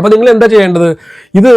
അപ്പോൾ നിങ്ങൾ എന്താ ചെയ്യേണ്ടത്? ഇത്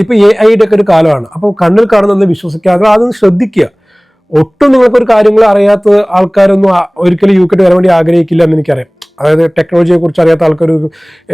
ഇപ്പോൾ എ ഐയുടെ ഒക്കെ ഒരു കാലമാണ്. അപ്പോൾ കണ്ണിൽ കാണുന്നത് വിശ്വസിക്കാതെ അതൊന്ന് ശ്രദ്ധിക്കുക. ഒട്ടും നിങ്ങൾക്കൊരു കാര്യങ്ങൾ അറിയാത്ത ആൾക്കാരൊന്നും ഒരിക്കലും യു കെട്ട് വരാൻ വേണ്ടി ആഗ്രഹിക്കില്ല എന്ന് എനിക്കറിയാം. അതായത് ടെക്നോളജിയെ കുറിച്ച് അറിയാത്ത ആൾക്കാർ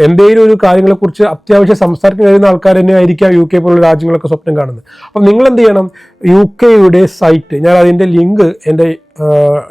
എന്തെങ്കിലും ഒരു കാര്യങ്ങളെ കുറിച്ച് അത്യാവശ്യം സംസാരിക്കാൻ കഴിയുന്ന ആൾക്കാർ തന്നെ ആയിരിക്കാം യു കെ പോലുള്ള രാജ്യങ്ങളൊക്കെ സ്വപ്നം കാണുന്നത്. അപ്പം നിങ്ങൾ എന്ത് ചെയ്യണം? യു കെയുടെ സൈറ്റ് ഞാൻ അതിന്റെ ലിങ്ക് എന്റെ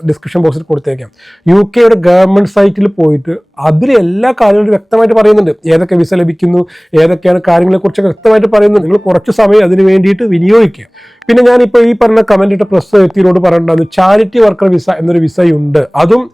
ഡിസ്ക്രിപ്ഷൻ ബോക്സിൽ കൊടുത്തേക്കാം. യു കെയുടെ ഗവൺമെന്റ് സൈറ്റിൽ പോയിട്ട് അതിൽ എല്ലാ കാര്യങ്ങളും വ്യക്തമായിട്ട് പറയുന്നുണ്ട്. ഏതൊക്കെ വിസ ലഭിക്കുന്നു ഏതൊക്കെയാണ് കാര്യങ്ങളെക്കുറിച്ചൊക്കെ വ്യക്തമായിട്ട് പറയുന്നുണ്ട്. നിങ്ങൾ കുറച്ച് സമയം അതിന് വേണ്ടിയിട്ട് വിനിയോഗിക്കുക. പിന്നെ ഞാനിപ്പോൾ ഈ പറഞ്ഞ കമന്റിട്ട് പ്രസ് എത്തിയോട് പറഞ്ഞിട്ടുണ്ടായിരുന്നു ചാരിറ്റി വർക്കർ വിസ എന്നൊരു വിസയുണ്ട് അതും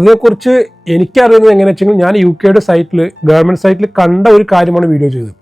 അതിനെക്കുറിച്ച് എനിക്കറിയുന്നത് എങ്ങനെയാ വെച്ചെങ്കിൽ ഞാൻ യു കെയുടെ സൈറ്റിൽ ഗവൺമെന്റ് സൈറ്റിൽ കണ്ട ഒരു കാര്യമാണ് വീഡിയോ ചെയ്തത്.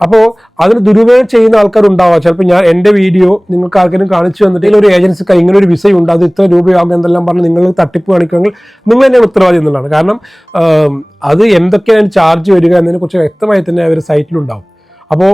അപ്പോൾ അതിന് ദുരുപയോഗം ചെയ്യുന്ന ആൾക്കാർ ആൾക്കാരുണ്ടാവാം ചിലപ്പോൾ ഞാൻ എന്റെ വീഡിയോ നിങ്ങൾക്ക് ആർക്കെങ്കിലും കാണിച്ചു തന്നിട്ട് ഒരു ഏജൻസിക്ക് ഇങ്ങനെ ഒരു വിസയുണ്ട് അത് ഇത്ര രൂപയാകും എന്തെല്ലാം പറഞ്ഞ് നിങ്ങൾ തട്ടിപ്പ് കാണിക്കുമെങ്കിൽ നിങ്ങൾ തന്നെ ഉത്തരവാദി എന്നുള്ളതാണ്. കാരണം അത് എന്തൊക്കെയാണ് ചാർജ് വരിക എന്നതിനെക്കുറിച്ച് വ്യക്തമായി തന്നെ അവർ സൈറ്റിലുണ്ടാവും അപ്പോൾ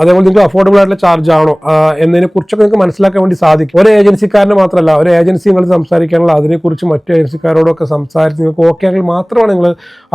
അതേപോലെ നിങ്ങൾക്ക് അഫോർഡബിൾ ആയിട്ടുള്ള ചാർജ് ആണോ? എന്നതിനെ കുറിച്ചൊക്കെ നിങ്ങൾക്ക് മനസ്സിലാക്കാൻ വേണ്ടി സാധിക്കും. ഒരു ഏജൻസിക്കാരന് മാത്രമല്ല ഒരു ഏജൻസി നിങ്ങൾ സംസാരിക്കാനുള്ള അതിനെക്കുറിച്ച് മറ്റു ഏജൻസിക്കാരോടൊക്കെ സംസാരിച്ച് നിങ്ങൾക്ക് ഓക്കെ ആണെങ്കിൽ മാത്രമാണ് നിങ്ങൾ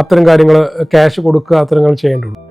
അത്തരം കാര്യങ്ങൾ ക്യാഷ് കൊടുക്കുക അത്തരം കാര്യങ്ങൾ ചെയ്യേണ്ടതുള്ളൂ